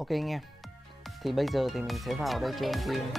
Ok anh em. Thì bây giờ thì mình sẽ vào đây chơi game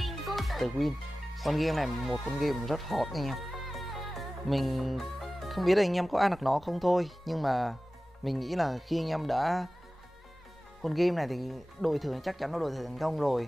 từ Win. Con game này một con game rất hot anh em. Mình không biết là anh em có ăn được nó không thôi, Nhưng mà mình nghĩ là khi anh em đã Con game này thì đội thưởng chắc chắn nó đội thưởng thành công rồi.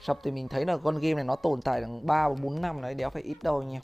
Sập thì mình thấy là con game này nó tồn tại được 3 4 năm đấy, đéo phải ít đâu anh em.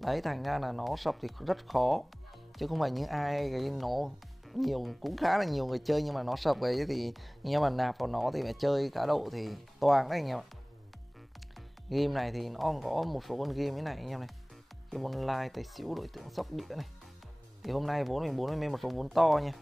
Đấy, thành ra là nó sập thì rất khó. Chứ không phải như ai cái nó nhiều, cũng khá là nhiều người chơi nhưng mà nó sập ấy thì anh em mà nạp vào nó thì phải chơi cá độ thì toàn đấy anh em ạ. Game này thì nó còn có một số con game thế này anh em này. Game online tài xỉu, đội tượng sóc đĩa này. Thì hôm nay vốn mình 40 một số vốn to nha.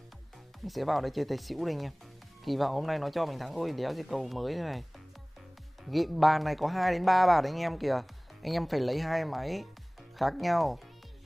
Mình sẽ vào đây chơi tài xỉu đây anh em. Kỳ vọng hôm nay nó cho mình thắng. Ôi, đéo gì cầu mới thế này. Game, bàn này có 2 đến 3 bàn đấy anh em kìa. Anh em phải lấy hai máy khác nhau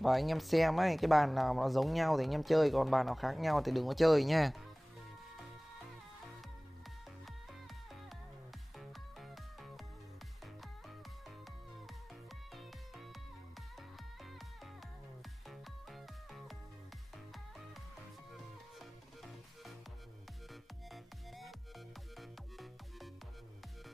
và anh em xem ấy, cái bàn nào mà nó giống nhau thì anh em chơi, còn bàn nào khác nhau thì đừng có chơi nha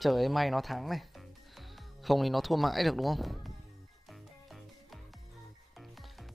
Trời ơi may nó thắng này. Không thì nó thua mãi được đúng không?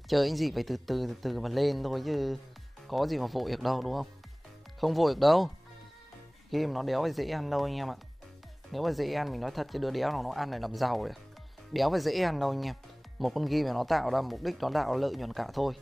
Chơi anh gì phải từ từ từ từ mà lên thôi chứ Có gì mà vội được đâu đúng không? Không vội được đâu. Game nó đéo phải dễ ăn đâu anh em ạ. Nếu mà dễ ăn mình nói thật chứ đứa đéo nào nó ăn này làm giàu rồi, Đéo phải dễ ăn đâu anh em. Một con game mà nó tạo ra mục đích nó tạo lợi nhuận cả thôi.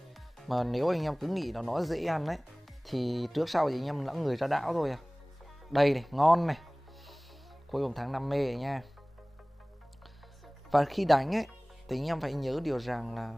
Mà nếu anh em cứ nghĩ là nó dễ ăn đấy Thì trước sau thì anh em lẫn người ra đảo thôi à. Đây này ngon này cuối cùng tháng 5 mê nha. Và khi đánh ấy thì anh em phải nhớ điều rằng là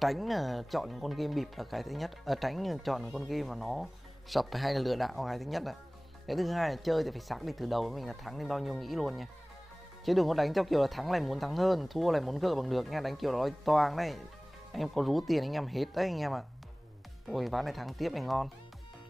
tránh uh, chọn con game bịp là cái thứ nhất. À, tránh uh, chọn con game mà nó sập hay là lừa đảo cái thứ nhất này cái thứ hai là chơi thì phải xác định từ đầu với mình là thắng đến bao nhiêu nghĩ luôn nha. Chứ đừng có đánh theo kiểu là thắng này muốn thắng hơn thua này muốn gỡ bằng được nha. Đánh kiểu đó toang đấy. Anh em có rú tiền anh em hết đấy anh em ạ. À. ôi ván này thắng tiếp này ngon.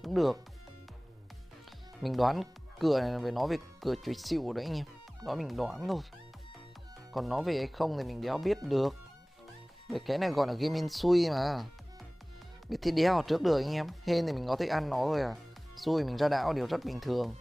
Cũng được. Mình đoán cửa này về nói về cửa chuối xịu đấy anh em. Đó mình đoán thôi. Còn nó về hay không thì mình đéo biết được. Về cái này gọi là game in xui mà. Biết thì đéo trước được anh em. Hên thì mình có thể ăn nó thôi à. Xui mình ra đảo điều rất bình thường.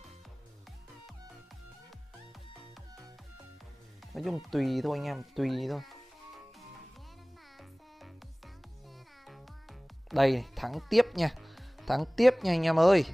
Nói chung tùy thôi anh em, tùy thôi. Đây thắng tiếp nha. Thắng tiếp nha anh em ơi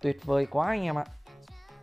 tuyệt vời quá anh em ạ.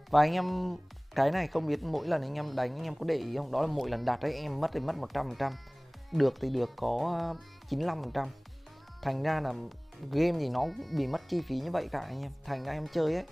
Và anh em, cái này không biết mỗi lần anh em đánh anh em có để ý không? Đó là mỗi lần đặt đấy em mất thì mất 100 trăm được thì được có 95 phần trăm. Thành ra là game thì nó bị mất chi phí như vậy cả anh em. Thành ra em chơi ấy,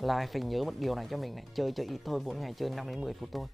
là phải nhớ một điều này cho mình này. Chơi chơi ít thôi, mỗi ngày chơi 5 đến 10 phút thôi.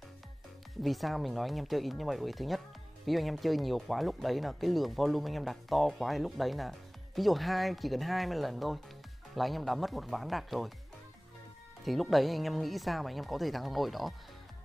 Vì sao mình nói anh em chơi ít như vậy? Bởi thứ nhất, ví dụ anh em chơi nhiều quá, lúc đấy là cái lượng volume anh em đặt to quá thì lúc đấy là, ví dụ hai, chỉ cần 20 lần thôi là anh em đã mất một ván đạt rồi. Thì lúc đấy anh em nghĩ sao mà anh em có thể thắng nổi đó?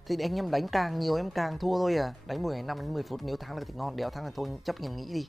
Thì anh em đánh càng nhiều em càng thua thôi à. Đánh 10 năm đến 10 phút, nếu thắng được thì ngon, đéo thắng thì thôi, chấp nhận nghĩ đi.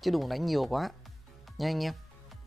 Chứ đừng đánh nhiều quá. Nha anh em,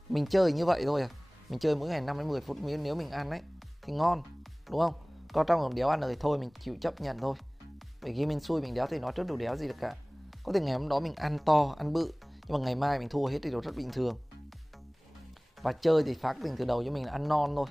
mình chơi như vậy thôi à. Mình chơi mỗi ngày 5 đến 10 phút, nếu mình ăn đấy thì ngon, đúng không? Còn trong còn đéo ăn được thì thôi, mình chịu chấp nhận thôi. Bởi khi mình xui mình đéo thì nói trước đủ đéo gì được cả. Có thể ngày hôm đó mình ăn to, ăn bự, nhưng mà ngày mai mình thua hết thì nó rất bình thường và chơi thì phát định từ đầu cho mình là ăn non thôi.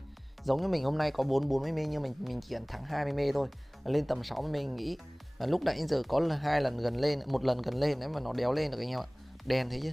Giống như mình hôm nay có 4 40 mê, nhưng mình mình chỉ ăn thắng 20 mê thôi. Lên tầm 60 mê nghĩ là lúc nãy giờ có hai lần gần lên, một lần gần lên đấy mà nó đéo lên được anh em ạ. Đen thế chứ.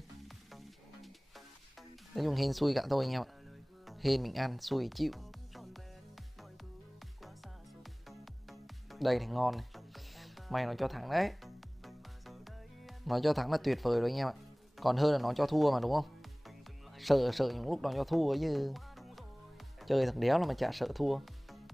Nói chung hên xui cả thôi anh em ạ. Hên mình ăn, xui chịu. Đây thì ngon này. Mày nó cho thắng đấy. Nó cho thắng là tuyệt vời rồi anh em ạ. Còn hơn là nó cho thua mà, đúng không? Sợ sợ những lúc đó cho thua chứ. Chơi thằng đéo là mà chả sợ thua.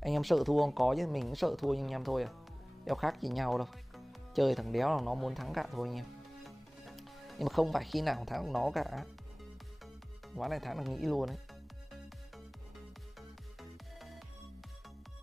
Anh em sợ thua không có chứ, mình cũng sợ thua như anh em thôi à. Đéo khác gì nhau đâu. Chơi thằng đéo là nó muốn thắng cả thôi anh em. Nhưng mà không phải khi nào thắng nó cả. Ván này thắng là nghĩ luôn đấy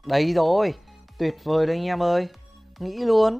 đấy rồi, tuyệt vời đấy anh em ơi. Nghĩ luôn.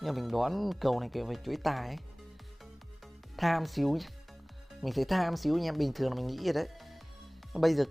Nhưng mà mình đoán cầu này kiểu phải chuỗi tài ấy. Tham xíu nhé mình thấy tham xíu anh em bình thường là mình nghĩ rồi đấy. Bây giờ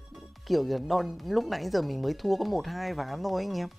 kiểu đo, lúc nãy giờ mình mới thua có một hai ván thôi anh em.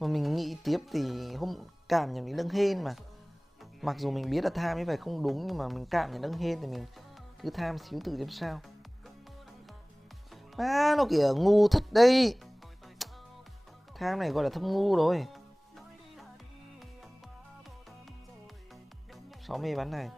Mà mình nghĩ tiếp thì hôm cảm nhận mình nâng hên mà. Mặc dù mình biết là tham như vậy không đúng nhưng mà mình cảm nhận nâng hên thì mình cứ tham xíu tự sau sao. À nó kìa ngu thật đây. Tham này gọi là thâm ngu rồi. 60 ván này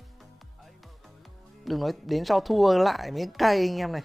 đừng nói đến sau thua lại mới cay anh em này.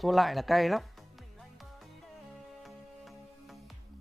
Thua lại là cay lắm.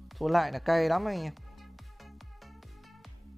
Thua lại là cay lắm anh em.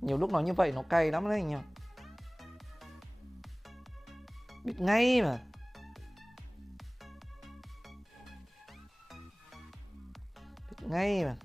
Nhiều lúc nói như vậy nó cay lắm đấy anh em. Biết ngay mà. Biết ngay mà.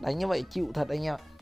Đánh như vậy chịu thật anh em ạ.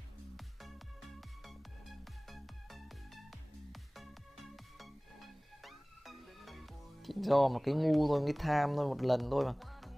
Do một cái ngu thôi cái tham thôi, một lần thôi mà.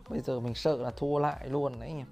Bây giờ mình sợ là thua lại luôn đấy nhỉ?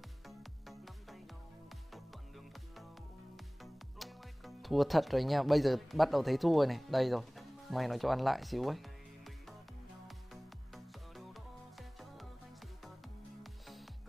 thua thật rồi nha. Bây giờ bắt đầu thấy thua này. Đây rồi. Mày nói cho ăn lại xíu ấy.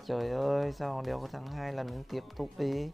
Trời ơi, sao đéo có thắng hai lần tiếp tục đi.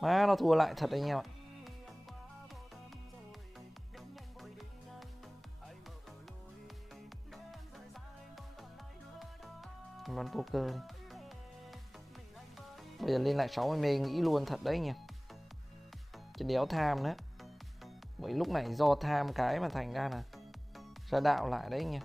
Má, nó thua lại thật anh em ván poker đi. bây giờ lên lại 60 mê nghĩ luôn thật đấy nha. Chứ đéo tham nữa bởi lúc này do tham cái mà thành ra là ra đạo lại đấy nha.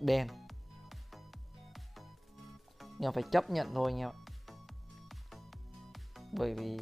Đen. Nhưng phải chấp nhận thôi nha. Bởi vì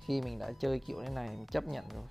khi mình đã chơi kiểu thế này mình chấp nhận rồi.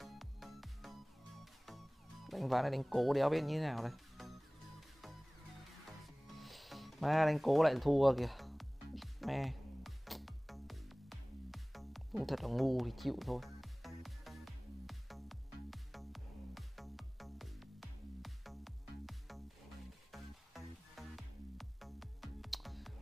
Đánh ván này đánh cố đéo biết như thế nào đây? Ma đánh cố lại thua kìa. Me cũng thật là ngu thì chịu thôi.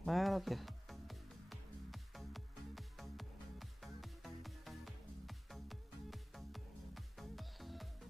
Má nó kìa.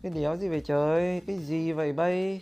Cái đéo gì vậy trời? Cái gì vậy bay?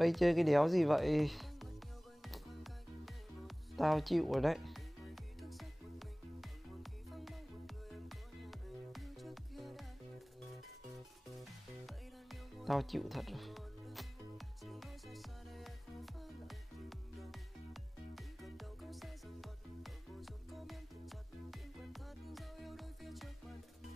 Bay chơi cái đéo gì vậy? Tao chịu rồi đấy. Tao chịu thật rồi.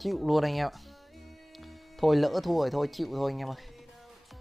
Chịu luôn anh em ạ. Thôi lỡ thua rồi thôi chịu thôi anh em ơi.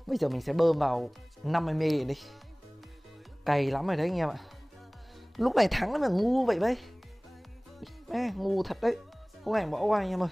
Bây giờ mình sẽ bơm vào 50 mê đi. Cày lắm rồi đấy anh em ạ. Lúc này thắng nó mà ngu vậy đấy, Ê, ngu thật đấy. Không ảnh bỏ qua anh em ơi.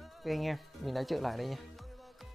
Ok anh em mình đã trở lại đây nha.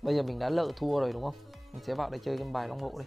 Bây giờ mình đã lỡ thua rồi đúng không? Mình sẽ vào đây chơi game bài long hộ đi.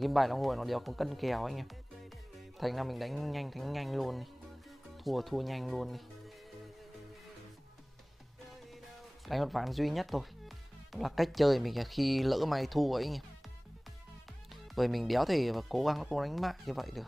Cái bài long hộ nó đều có cân kèo anh em. Thành ra mình đánh nhanh thắng nhanh luôn đi. Thua thua nhanh luôn đi. Đánh một ván duy nhất thôi. Là cách chơi mình khi lỡ may thua ấy nhỉ bởi mình đéo thể và cố gắng cố đánh mại như vậy được.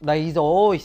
Đây rồi.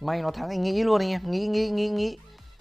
May nó thắng anh nghĩ luôn anh em. Nghĩ nghĩ nghĩ nghĩ.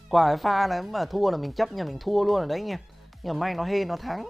Quả cái pha này mà thua là mình chấp nhà mình thua luôn rồi đấy anh em. Nhưng mà may nó hên, nó thắng.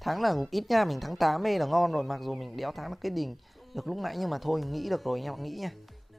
Thắng là ít nha, mình thắng 8 mê là ngon rồi. Mặc dù mình đéo thắng được cái đỉnh được lúc nãy nhưng mà thôi, nghĩ được rồi anh em nghĩ nha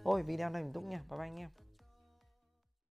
thôi video này mình túc nha. Bye bye anh em.